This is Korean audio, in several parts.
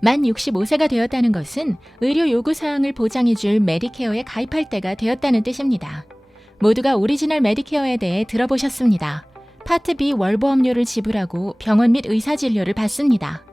만 65세가 되었다는 것은 의료 요구 사항을 보장해줄 메디케어에 가입할 때가 되었다는 뜻입니다. 모두가 오리지널 메디케어에 대해 들어보셨습니다. 파트 B 월보험료를 지불하고 병원 및 의사 진료를 받습니다.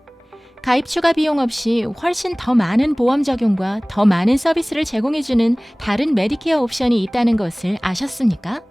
가입 추가 비용 없이 훨씬 더 많은 보험 적용과 더 많은 서비스를 제공해주는 다른 메디케어 옵션이 있다는 것을 아셨습니까?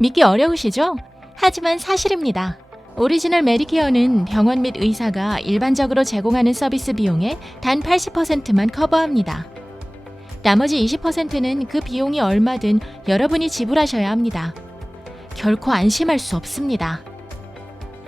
믿기 어려우시죠? 하지만 사실입니다. 오리지널 메디케어는 병원 및 의사가 일반적으로 제공하는 서비스 비용의 단 80%만 커버합니다. 나머지 20%는 그 비용이 얼마든 여러분이 지불하셔야 합니다. 결코 안심할 수 없습니다.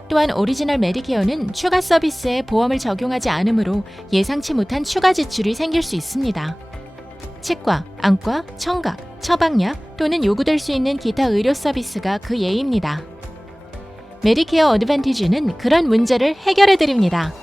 또한 오리지널 메디케어는 추가 서비스에 보험을 적용하지 않으므로 예상치 못한 추가 지출이 생길 수 있습니다. 치과, 안과, 청각, 처방약 또는 요구될 수 있는 기타 의료 서비스가 그 예입니다. 메디케어 어드밴티지는 그런 문제를 해결해 드립니다.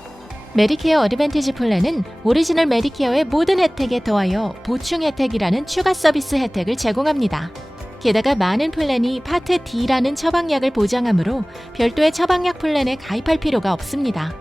메디케어 어드밴티지 플랜은 오리지널 메디케어의 모든 혜택에 더하여 보충 혜택이라는 추가 서비스 혜택을 제공합니다. 게다가 많은 플랜이 파트 D라는 처방약을 보장하므로 별도의 처방약 플랜에 가입할 필요가 없습니다.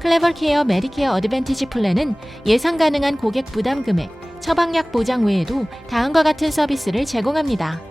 클레버케어 메디케어 어드밴티지 플랜은 예상 가능한 고객 부담 금액, 처방약 보장 외에도 다음과 같은 서비스를 제공합니다.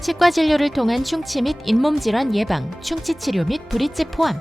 치과 진료를 통한 충치 및 잇몸 질환 예방, 충치 치료 및 브릿지 포함,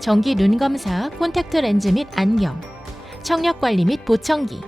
정기 눈 검사, 콘택트 렌즈 및 안경, 청력 관리 및 보청기,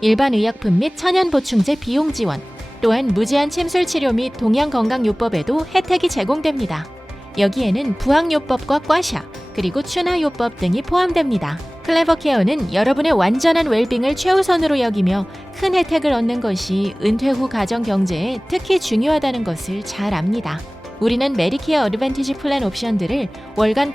일반 의약품 및 천연 보충제 비용 지원, 또한 무제한 침술 치료 및 동양 건강 요법에도 혜택이 제공됩니다. 여기에는 부항 요법과 꽈샤, 그리고 추나 요법 등이 포함됩니다. 클레버 케어는 여러분의 완전한 웰빙을 최우선으로 여기며 큰 혜택을 얻는 것이 은퇴 후 가정 경제에 특히 중요하다는 것을 잘 압니다. 우리는 메디케어 어드밴티지 플랜 옵션들을 월간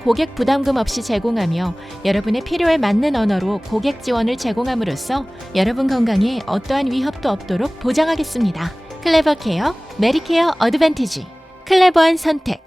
고객 부담금 없이 제공하며 여러분의 필요에 맞는 언어로 고객 지원을 제공함으로써 여러분 건강에 어떠한 위협도 없도록 보장하겠습니다. 클레버 케어, 메디케어 어드밴티지. 클레버한 선택.